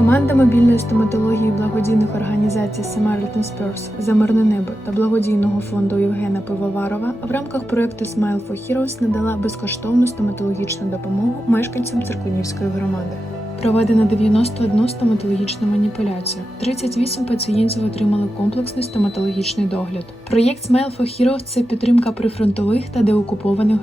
Команда мобільної стоматології благодійних організацій Samaritan Spurs за мирне небо та благодійного фонду Євгена Пивоварова в рамках проекту Smile for Heroes надала безкоштовну стоматологічну допомогу мешканцям Циркунівської громади. Проведено 91 стоматологічну маніпуляцію. 38 пацієнтів отримали комплексний стоматологічний догляд. Проєкт Smile for Heroes – це підтримка прифронтових та деокупованих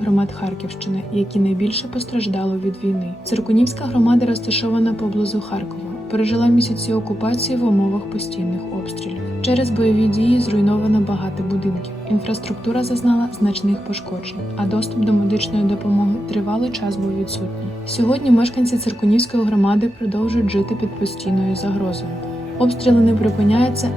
громад Харківщини, які найбільше постраждали від війни. Циркунівська громада розташована поблизу Харкова. Пережила місяці окупації в умовах постійних обстрілів. Через бойові дії зруйновано багато будинків. Інфраструктура зазнала значних пошкоджень, а доступ до медичної допомоги тривалий час був відсутній. Сьогодні мешканці Циркунівської громади продовжують жити під постійною загрозою. Обстріли не припиняються,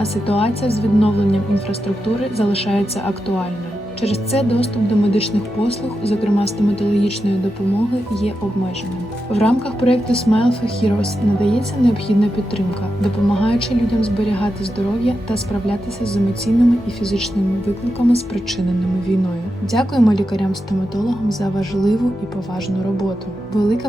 а ситуація з відновленням інфраструктури залишається актуальною. Через це доступ до медичних послуг, зокрема стоматологічної допомоги, є обмеженим. В рамках проекту Smile for Heroes надається необхідна підтримка, допомагаючи людям зберігати здоров'я та справлятися з емоційними і фізичними викликами, спричиненими війною. Дякуємо лікарям-стоматологам за важливу і поважну роботу. Велика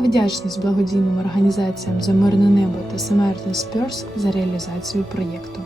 вдячність благодійним організаціям за мирне небо та Samaritan Spurs за реалізацію проєкту.